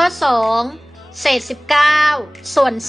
ข้อ 2 เศษ 19 ส่วน 2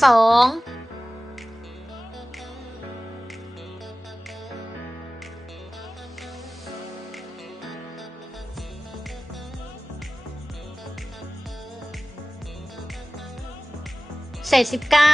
เศษ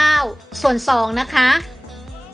19 ส่วน 2 นะคะ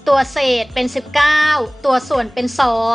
ตัวเศษเป็น 19 ตัวส่วนเป็น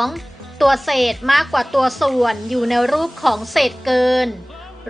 2 ตัวเศษมากกว่าตัวส่วนอยู่ในรูปของเศษเกิน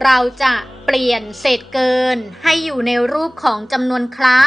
เราจะเปลี่ยนเศษเกินให้อยู่ในรูปของจำนวนคละ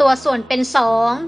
ตัวส่วนเป็น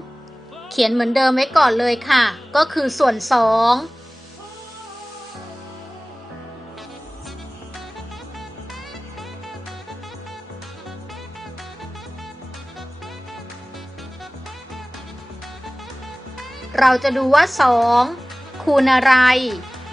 2 เขียนเหมือนเดิมไว้ก่อนเลยค่ะ ก็คือส่วน 2 เราจะดูว่า 2 คูณอะไร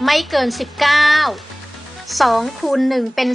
ไม่เกิน 19 2คูณ1เป็น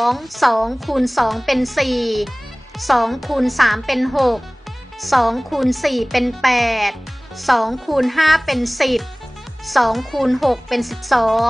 2 2คูณ2เป็น 4 2คูณ3เป็น 6 2คูณ4เป็น 8 2คูณ5เป็น 10 2คูณ6เป็น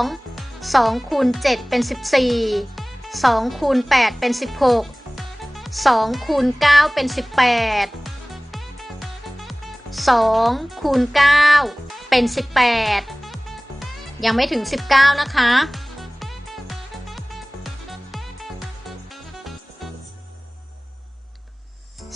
12 2คูณ7เป็น 14 2คูณ8เป็น 16 2คูณ9เป็น 18 2คูณ9เป็น 18 ยังไม่ถึง 19 นะคะ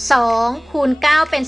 2คูณ9เป็น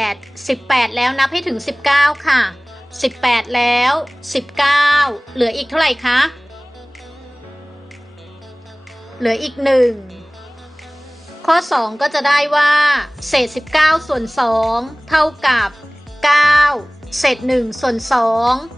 18 18 แล้วนับให้ถึง 19 ค่ะ 18 แล้ว 19 เหลืออีกเท่าไหร่คะ เหลืออีก 1 ข้อ 2 ก็จะได้ว่า เศษ 19 ส่วน 2 เท่ากับ 9 เศษ 1 ส่วน 2